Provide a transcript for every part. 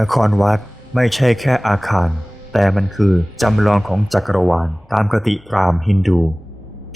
นครวัดไม่ใช่แค่อาคาร แต่มันคือจำลองของจักรวาลตามคติพราหมณ์ฮินดู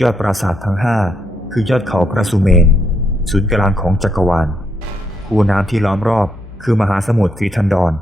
ยอดปราสาททั้งห้าคือยอดเขาพระสุเมน ศูนย์กลางของจักรวาล คูน้ำที่ล้อมรอบคือมหาสมุทรสีทันดร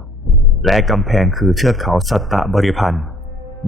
และกำแพงคือเทือกเขาสัตตบริพันธ์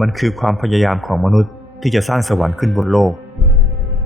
มันคือความพยายามของมนุษย์ที่จะสร้างสวรรค์ขึ้นบนโลก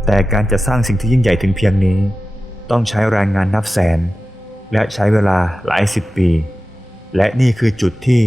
แต่การจะสร้างสิ่งที่ยิ่งใหญ่ถึงเพียงนี้ ต้องใช้แรงงานนับแสน และใช้เวลาหลายสิบปี และนี่คือจุดที่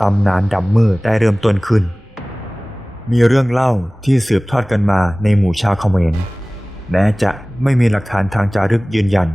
ตำนานดำมืดได้เริ่มต้นขึ้น มีเรื่องเล่าที่สืบทอดกันมาในหมู่ชาวเขมรแม้จะไม่มีหลักฐานทางจารึกยืนยัน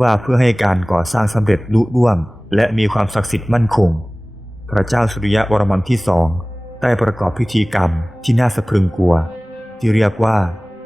ว่าเพื่อให้การก่อสร้างสำเร็จลุล่วง และมีความศักดิ์สิทธิ์มั่นคง พระเจ้าสุริยะวรมันที่สองได้ประกอบพิธีกรรมที่น่าสะพรึงกลัว ที่เรียกว่า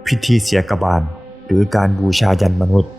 พิธีเสียกบาล หรือการบูชายันมนุษย์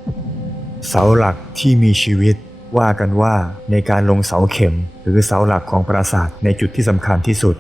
เสาหลักที่มีชีวิต ว่ากันว่าในการลงเสาเข็มหรือเสาหลักของปราสาทในจุดที่สำคัญที่สุด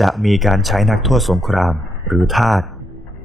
จะมีการใช้นักโทษสงครามหรือทาส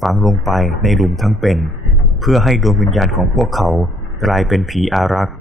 ฝังลงไปในหลุมทั้งเป็น เพื่อให้ดวงวิญญาณของพวกเขากลายเป็นผีอารักษ์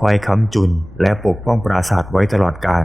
คอยค้ำจุนและปกป้องปราสาทไว้ตลอดกาล